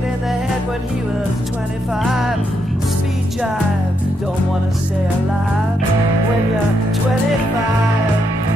hit in the head when he was 25. Speed jive, don't wanna stay alive when you're 25.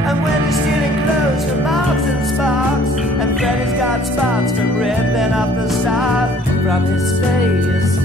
And when he's stealing clothes from Marks and Sparks, and Freddy's got spots from ripping up the stars from his face.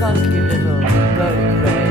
Funky little boat race.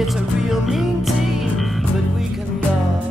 It's a real mean team, but we can love.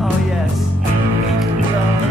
Oh yes, we can love.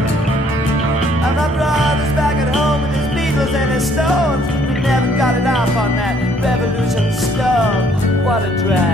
And my brother's back at home with his Beatles and his Stones. We never got it off on that revolution stuff. What a drag.